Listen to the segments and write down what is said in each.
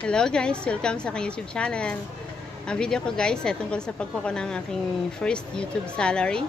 Hello guys, welcome sa aking YouTube channel. Ang video ko guys ay tungkol sa pagkuha ko ng aking first YouTube salary.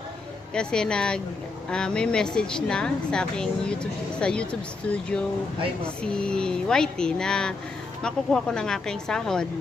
Kasi nag ah, may message na sa aking YouTube sa YouTube studio si Whitey na makukuha ko ng aking sahod.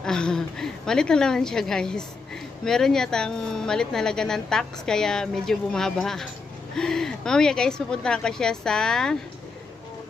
Ah, malit na naman siya guys. Meron yatang malit na laga ng tax kaya medyo bumaba. Mamaya guys, pupuntahan ko siya sa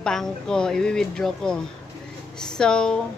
bangko. I-withdraw ko. So,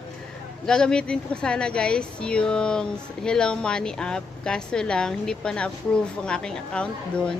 gagamitin ko sana guys yung Hello Money app. Kaso lang, hindi pa na-approve ang aking account doon.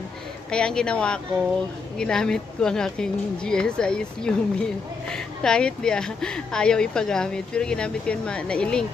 Kaya ang ginawa ko, ginamit ko ang aking GSIS Umin. Kahit di ah, ayaw ipagamit. Pero ginamit ko na i-link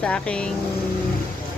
sa aking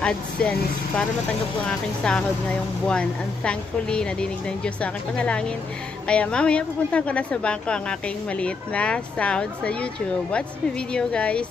AdSense para matanggap ko ang aking sahod ngayong buwan. And thankfully, nadinig ng Diyos sa aking panalangin. Kaya mamaya pupunta ko na sa bangko ang aking maliit na sahod sa YouTube. Watch the video guys.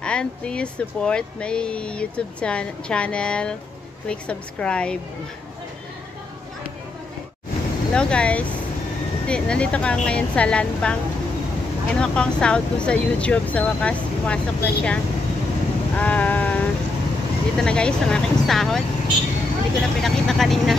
And please support my YouTube chan- channel. Click subscribe. Hello guys. Di- Nandito ka ngayon sa Land Bank. Kinuha ko ang sahod ko sa YouTube. Sa wakas, pumasok na siya. Ah... dito na guys ang aking sahod. Hindi ko na pinakita kanina.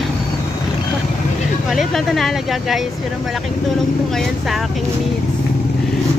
Malit lang ito nalaga guys. Pero malaking tulong to ngayon sa aking needs.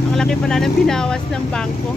Ang laki pala ng binawas ng bangko.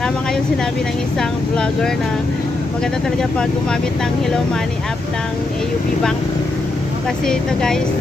Tama nga sinabi ng isang vlogger na maganda talaga pag gumamit ng Hello Money app ng AUB Bank. Kasi ito guys,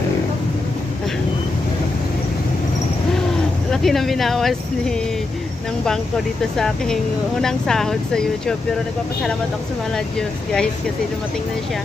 laki ng binawas ni ng bangko dito sa aking unang sahod sa YouTube. Pero nagpapasalamat ako sa mga Diyos guys kasi dumating na siya.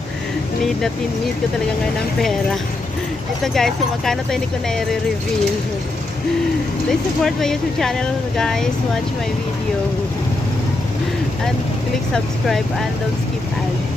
Need na need ko talaga ngayon ng pera. Ito guys, kung magkano tayo hindi ko na i-reveal. Please support my YouTube channel guys. Watch my video. And click subscribe and don't skip ads.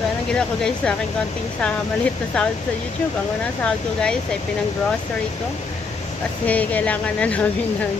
So, anong ginawa ko guys sa aking konting sa maliit na sahod sa YouTube. Ang unang sahod ko guys ay pinang grocery ko. Kasi kailangan na namin ng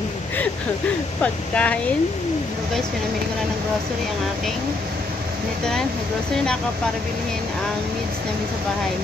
pagkain. So guys, pinamili ko na ng grocery ang aking dito na, nag-grocery na ako para bilhin ang needs namin sa bahay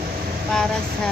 para sa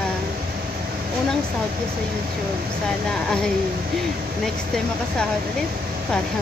unang sahod ko sa YouTube. Sana ay next time makasahod ulit para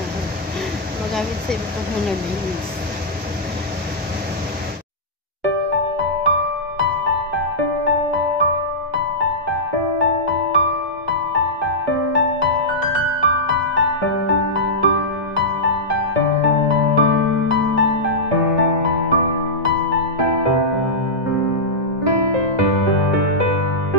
magamit sa iba pang mga needs.